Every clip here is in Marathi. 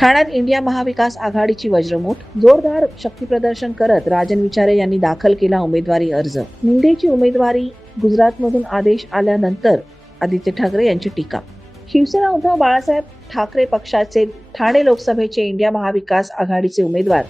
ठाण्यात इंडिया महाविकास आघाडीची वज्रमूठ. जोरदार शक्तीप्रदर्शन करत राजन विचारे यांनी दाखल केला उमेदवारी अर्ज. निंदेची उमेदवारी गुजरातमधून आदेश आल्यानंतर आदित्य ठाकरे यांची टीका. शिवसेना उद्धव बाळासाहेब ठाकरे पक्षाचे ठाणे लोकसभेचे इंडिया महाविकास आघाडीचे उमेदवार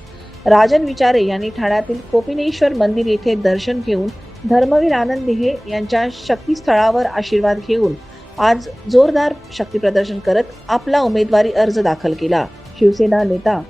राजन विचारे यांनी ठाण्यातील कोपिनेश्वर मंदिर येथे दर्शन घेऊन धर्मवीर आनंद दिघे यांच्या शक्तीस्थळावर आशीर्वाद घेऊन आज जोरदार शक्तीप्रदर्शन करत आपला उमेदवारी अर्ज दाखल केला. शिवसेना नेता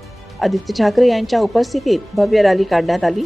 आदित्य ठाकरे यांच्या उपस्थितीत भव्य रॅली काढण्यात आली.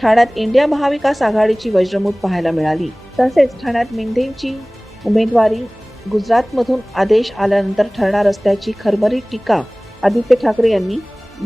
ठाण्यात इंडिया महाविकास आघाडीची वज्रमूत पाहायला मिळाली. तसेच ठाण्यात मेंढेंची उमेदवारी गुजरातमधून आदेश आल्यानंतर ठरणार असल्याची खरबरी टीका आदित्य ठाकरे यांनी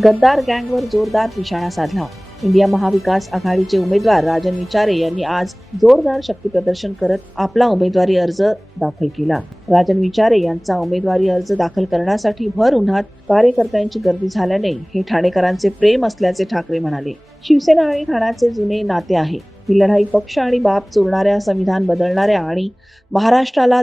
गद्दार गँगवर जोरदार निशाणा साधला. इंडिया महाविकास आघाडीचे उमेदवार राजन विचारे यांनी आज जोरदार शक्ती प्रदर्शन करत आपला उमेदवारी अर्ज दाखल केला. राजन विचारे यांचा उमेदवारी अर्ज दाखल करण्यासाठी भर उन्हात कार्यकर्त्यांची गर्दी झाल्याने हे ठाणेकरांचे प्रेम असल्याचे ठाकरे म्हणाले. शिवसेना आणि ठाण्याचे जुने नाते आहे. ही लढाई पक्ष आणि बाप चोरणाऱ्या संविधान बदलणाऱ्या आणि महाराष्ट्राला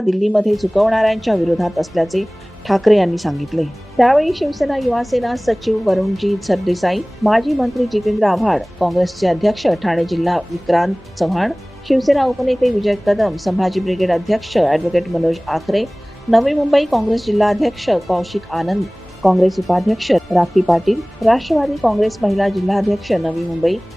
दिल्लीमध्ये चुकवणाऱ्यांच्या विरोधात असल्याचे ठाकरे यांनी सांगितले. त्यावेळी शिवसेना युवासेना सचिव वरुणजी सरदेसाई माजी मंत्री जितेंद्र आव्हाड काँग्रेसचे अध्यक्ष ठाणे जिल्हा विक्रांत चव्हाण शिवसेना उपनेते विजय कदम संभाजी ब्रिगेड अध्यक्ष ॲडव्होकेट मनोज आखरे नवी मुंबई काँग्रेस जिल्हा अध्यक्ष कौशिक आनंद काँग्रेस उपाध्यक्ष राखी पाटील राष्ट्रवादी काँग्रेस महिला जिल्हाध्यक्ष नवी मुंबई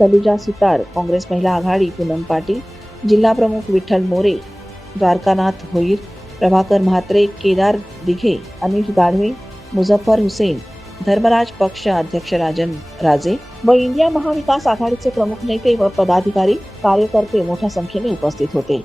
तनुजा सुतार काँग्रेस महिला आघाडी पूनम पाटील जिल्हा प्रमुख विठ्ठल मोरे द्वारकानाथ होईर प्रभाकर म्हात्रे केदार दिघे अनिश गाढवे मुझफ्फर हुसेन धर्मराज पक्ष अध्यक्ष राजन राजे व इंडिया महाविकास आघाडीचे प्रमुख नेते व पदाधिकारी कार्यकर्ते मोठ्या संख्येने उपस्थित होते.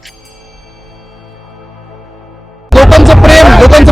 लोकांचं प्रेम लोकांचं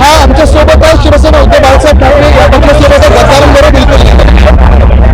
हा आमच्यासोबत आहे शिवसेना उद्धव बाळासाहेब ठाकरे. या पक्षासोबत गद्दारांबरोबर बिलकुल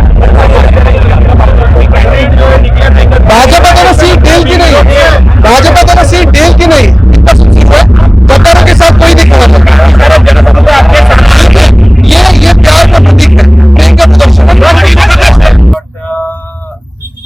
भाजपा त्यांना सीट देईल की नाही? भाजपा त्यांना सीट देईल की नाही? गद्दारों के साथ कोई नहीं? ये ये प्यार का प्रतीक है प्रेम का प्रदर्शन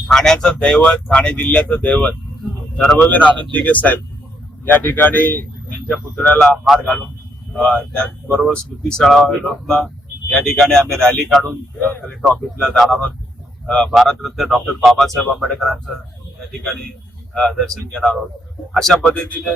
ठाण्याचं दैवत ठाणे जिल्ह्याचं दैवत धर्मवीर आनंद दिघे साहेब या ठिकाणी यांच्या पुतळ्याला हार घालून त्याचबरोबर स्मृती स्मृतीस्थळावरून या ठिकाणी आम्ही रॅली काढून कलेक्टर ऑफिसला जाणार आहोत. भारतरत्न डॉक्टर बाबासाहेब आंबेडकरांचं या ठिकाणी दर्शन घेणार आहोत. अशा पद्धतीने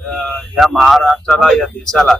अं, या महाराष्ट्राला या देशाला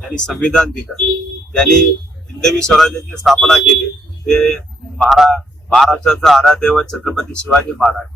त्यांनी संविधान दिलं. त्यांनी हिंदवी स्वराज्याची स्थापना केली. ते महारा महाराष्ट्राचा आराध्यव छत्रपती शिवाजी महाराज.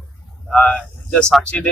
यांच्या साक्षीने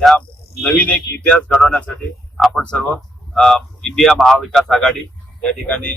या नवीन एक इतिहास घडवण्यासाठी आपण सर्व इंडिया महाविकास आघाडी या ठिकाणी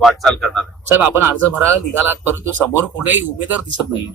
वाटचाल करणार आहे. साहेब आपण अर्ज भरायला निघालात परंतु समोर कोणीही उमेदवार दिसत नाही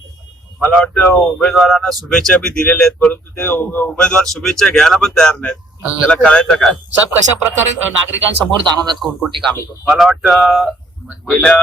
मला वाटतं उमेदवारांना शुभेच्छा बी दिलेल्या आहेत परंतु ते उमे- उमेदवार शुभेच्छा घ्यायला पण तयार नाहीत. त्याला करायचं काय? साहेब कशा प्रकारे नागरिकांसमोर जाणार आहेत कोणकोणती कामे मला वाटतं गेल्या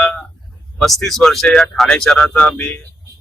पस्तीस वर्ष या ठाणे शहराचा मी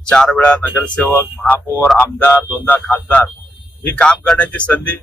चार वेळा नगरसेवक महापौर आमदार दोनदा खासदार ही काम करण्याची संधी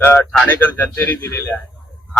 ठाणेकर जनतेने दिलेली आहे.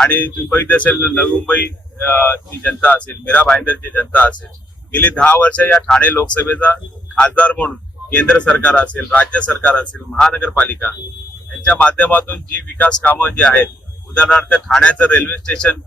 आणि मुंबईत असेल नवी मुंबई ची जनता असेल मीरा भाईंदरची जनता असेल. गेली दहा वर्ष या ठाणे लोकसभेचा खासदार म्हणून केंद्र सरकार असेल राज्य सरकार असेल महानगरपालिका यांच्या माध्यमातून जी विकास कामं जी आहेत उदाहरणार्थ ठाण्याचं railway station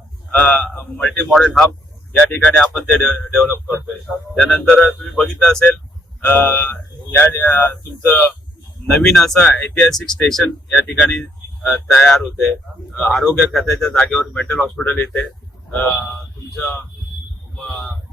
multi model hub या ठिकाणी आपण ते डेव्हलप करतोय. त्यानंतर तुम्ही बघितलं असेल या तुमचं नवीन असं ऐतिहासिक स्टेशन या ठिकाणी तयार होते. आरोग्य खात्याच्या जागेवर मेंटल हॉस्पिटल येते. तुमचं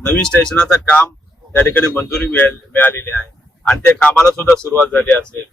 नवीन स्टेशनाचं काम त्या ठिकाणी मंजुरी मिळालेली आहे. आणि त्या कामाला सुद्धा सुरुवात झाली असेल.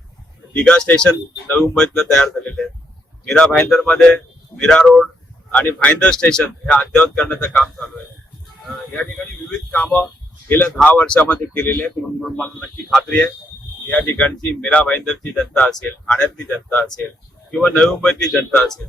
दिघा स्टेशन नवी मुंबईतलं तयार झालेले आहे मीरा भाईंदरमध्ये मीरा रोड आणि भाईंदर स्टेशन हे अद्ययावत करण्याचं काम चालू आहे. या ठिकाणी विविध कामं गेल्या दहा वर्षामध्ये केलेली आहेत म्हणून मला नक्की खात्री आहे. या ठिकाणची मीरा भाईंदरची जनता असेल ठाण्यातली जनता असेल किंवा नवी मुंबईतली जनता असेल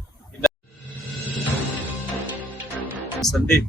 संधी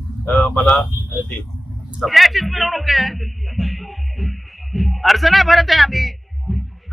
मला दे. विजयाचीच मिरवणूक आहे. अर्ज नाही भरत आहे आम्ही.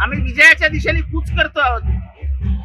आम्ही विजयाच्या दिशेने कूच करतो आहोत.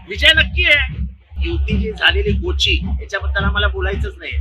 विजय नक्की आहे. युती जी झालेली गोची याच्याबद्दल आम्हाला बोलायचंच नाही.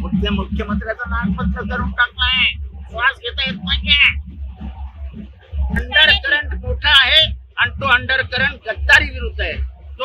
मुख्य मुख्यमंत्र्याचं नागपत्र करून टाकलाय श्वास घेता येत नाही अंडर करंट मोठा आहे आणि तो अंडर करंट गद्दारी विरुद्ध आहे.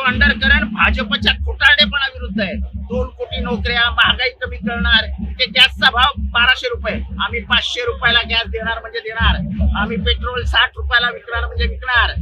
तो अंडरकरंट भाजपच्या खोटारडेपणा विरुद्ध आहे. दोन कोटी नोकऱ्या महागाई कमी करणार ते गॅसचा भाव बाराशे रुपये. आम्ही पाचशे रुपयाला गॅस देणार म्हणजे देणार. आम्ही पेट्रोल साठ रुपयाला विकणार म्हणजे विकणार.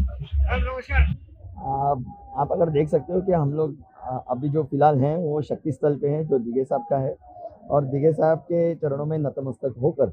नमस्कार. आप अगर देख सकते हो कि हम लोग अभी जो फिलहाल हैं वो शक्ति स्थल पे हैं जो दिगे साहब का है। और दिगे साहब के चरणों में नतमस्तक होकर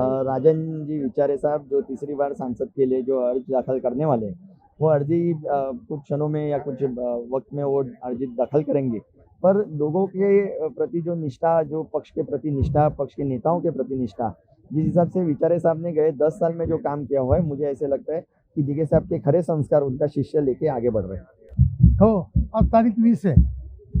राजन जी विचारे साहब जो तीसरी बार सांसद के लिए जो अर्ज दाखिल करने वाले हैं वो अर्जी कुछ क्षणों में या कुछ वक्त में वो अर्जी दाखिल करेंगे। पर लोगों के प्रति जो निष्ठा जो पक्ष के प्रति निष्ठा पक्ष के नेताओं के प्रति निष्ठा जिस हिसाब से विचारे साहब ने गए दस साल में जो काम किया हुआ है मुझे ऐसे लगता है कि दिगे साहब के खरे संस्कार उनका शिष्य लेके आगे बढ़ रहे हैं। हो आज तारीख वीस आहे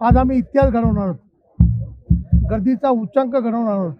आज आम्ही इतिहास घडवणार आहोत। गर्दीचा उच्चांक घडवणार आहोत।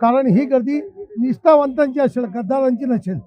कारण ही गर्दी निष्ठावंतांची असेल गद्दारांची नसेल.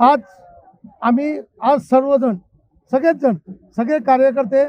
आज आम्ही आज सर्वजण सगळेच जण सगळे कार्यकर्ते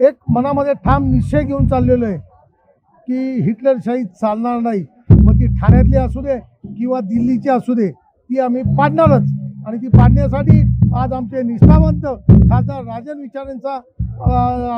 एक मनामध्ये ठाम निश्चय घेऊन चाललेलो आहे की हिटलरशाही चालणार नाही. मग ती ठाण्यातली असू दे किंवा दिल्लीची असू दे ती आम्ही पाडणारच. आणि ती पाडण्यासाठी आज आमचे निष्ठावंत खासदार राजन विचारेंचा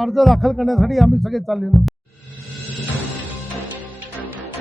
अर्ज दाखल करण्यासाठी आम्ही सगळे चाललेलो